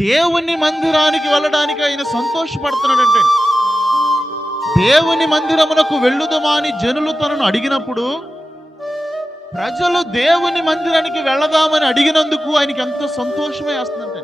దేవుని మందిరానికి వెళ్ళడానికి ఆయన సంతోషపడుతున్నాడంటే దేవుని మందిరమునకు వెళ్ళుదమా అని జనులు తనను అడిగినప్పుడు ప్రజలు దేవుని మందిరానికి వెళదామని అడిగినందుకు ఆయనకి ఎంతో సంతోషమే వస్తుందంటే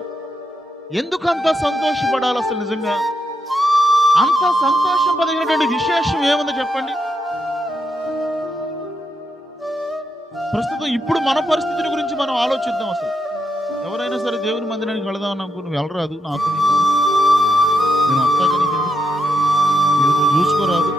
ఎందుకు అంత సంతోషపడాలి అసలు నిజంగా? అంత సంతోషపదగినటువంటి విశేషం ఏముందో చెప్పండి? ప్రస్తుతం ఇప్పుడు మన పరిస్థితిని గురించి మనం ఆలోచిద్దాం అసలు. ఎవరైనా సరే దేవుని మందిరానికి వెళదామని అనుకుని వెళ్ళరాదు నాకు నేను అంతా నీకు నువ్వు చూసుకోరాదు.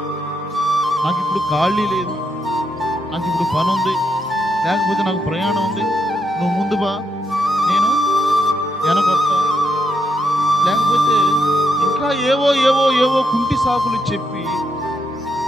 నాకు ఇప్పుడు ఖాళీ లేదు. నాకు ఇప్పుడు పని ఉంది. లేకపోతే నాకు ప్రయాణం ఉంది. నువ్వు ముందు బా. నేను వెనకొస్తా. లేకపోతే ఇంకా ఏవో ఏవో ఏవో కుంటి సాకులు చెప్పి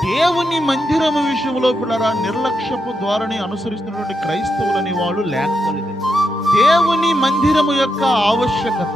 దేవుని మందిరము విషయంలో కూడా నిర్లక్ష్యపు ద్వారాని అనుసరిస్తున్నటువంటి క్రైస్తవులని వాళ్ళు లేకపోలేదు. దేవుని మందిరము యొక్క ఆవశ్యకత.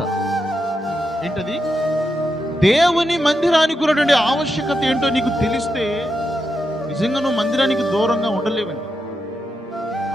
ఏంటది? దేవుని మందిరానికి ఉన్నటువంటి ఆవశ్యకత ఏంటో నీకు తెలిస్తే నిజంగా నువ్వు మందిరానికి దూరంగా ఉండలేవండి.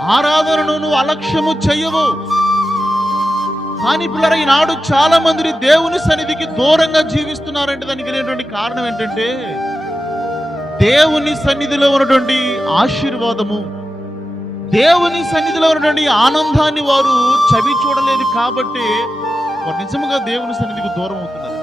ఆరాధనను నువ్వు అలక్ష్యము చెయ్యవు కానీ పిల్లర ఈనాడు చాలా మంది దేవుని సన్నిధికి దూరంగా జీవిస్తున్నారంటే దానికి అనేటువంటి కారణం ఏంటంటే దేవుని సన్నిధిలో ఉన్నటువంటి ఆశీర్వాదము. దేవుని సన్నిధిలో ఉన్నటువంటి ఆనందాన్ని వారు చవి చూడలేదు కాబట్టి వారు నిజముగా దేవుని సన్నిధికి దూరం అవుతున్నారు.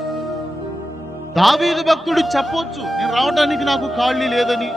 దావీదు భక్తుడు చెప్పొచ్చు నేను రావడానికి నాకు ఖాళీ లేదని.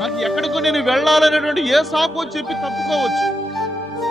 నాకు ఎక్కడికో నేను వెళ్ళాలనేటువంటి ఏ సాకు చెప్పి తప్పుకోవచ్చు.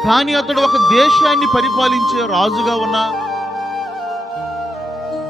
కానీ అతడు ఒక దేశాన్ని పరిపాలించే రాజుగా ఉన్నా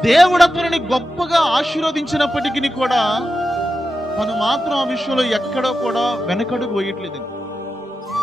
దేవుడు అతనిని గొప్పగా ఆశీర్వదించినప్పటికీ కూడా తను మాత్రం ఆ విషయంలో ఎక్కడ కూడా వెనకడుగు పోయట్లేదండి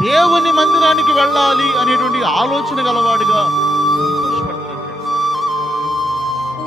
దేవుని మందిరానికి వెళ్ళాలి అనేటువంటి ఆలోచన గలవాడిగా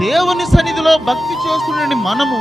దేవుని సన్నిధిలో భక్తి చేస్తున్న మనము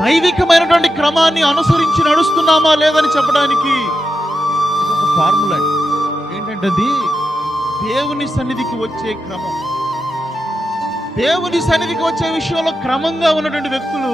దైవికమైనటువంటి క్రమాన్ని అనుసరించి నడుస్తున్నామా లేదని చెప్పడానికి ఒక ఫార్ములా ఏంటంటే అది దేవుని సన్నిధికి వచ్చే క్రమం. దేవుని సన్నిధికి వచ్చే విషయంలో క్రమంగా ఉన్నటువంటి వ్యక్తులు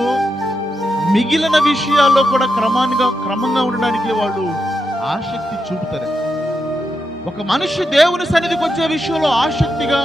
మిగిలిన విషయాల్లో కూడా క్రమానిగా క్రమంగా ఉండడానికి వాళ్ళు ఆసక్తి చూపుతారు. ఒక మనిషి దేవుని సన్నిధికి వచ్చే విషయంలో ఆసక్తిగా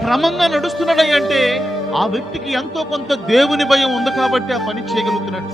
క్రమంగా నడుస్తున్నాడు అంటే ఆ వ్యక్తికి ఎంతో కొంత దేవుని భయం ఉంది కాబట్టి ఆ పని చేయగలుగుతున్నాడు.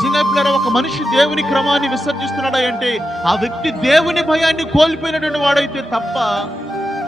చిన్నపిల్లల ఒక మనిషి దేవుని క్రమాన్ని విసర్జిస్తున్నాడు అంటే ఆ వ్యక్తి దేవుని భయాన్ని కోల్పోయినటువంటి వాడైతే తప్ప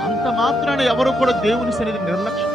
అంత మాత్రాన ఎవరు కూడా దేవుని సన్నిధి నిర్లక్ష్యం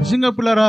నిజంగా పిల్లరా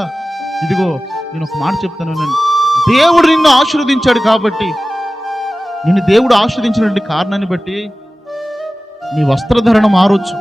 ఇదిగో నేను ఒక మాట చెప్తాను దేవుడు నిన్ను ఆశీర్వదించాడు కాబట్టి నిన్ను దేవుడు ఆస్వాదించినటువంటి కారణాన్ని బట్టి నీ వస్త్రధరణ మారొచ్చు.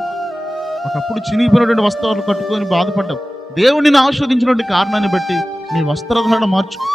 ఒకప్పుడు చినిగిపోయినటువంటి వస్త్రాలు కట్టుకొని బాధపడ్డావు. దేవుడు నిన్ను ఆస్వాదించినటువంటి కారణాన్ని బట్టి నీ వస్త్రధరణ మార్చుకో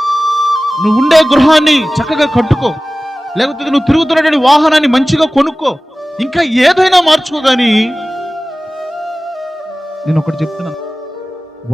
నువ్వు ఉండే గృహాన్ని చక్కగా కట్టుకో. లేకపోతే నువ్వు తిరుగుతున్నటువంటి వాహనాన్ని మంచిగా కొనుక్కో. ఇంకా ఏదైనా మార్చుకో కానీ నేను ఒకటి చెప్తున్నాను.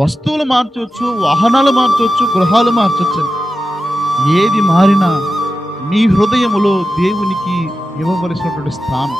వస్తువులు మార్చవచ్చు వాహనాలు మార్చవచ్చు గృహాలు మార్చవచ్చు ఏది మారినా నీ హృదయములో దేవునికి ఇవ్వవలసినటువంటి స్థానం.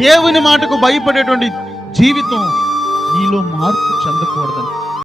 దేవుని మాటకు భయపడేటువంటి జీవితం నీలో మార్పు చెందకూడదని.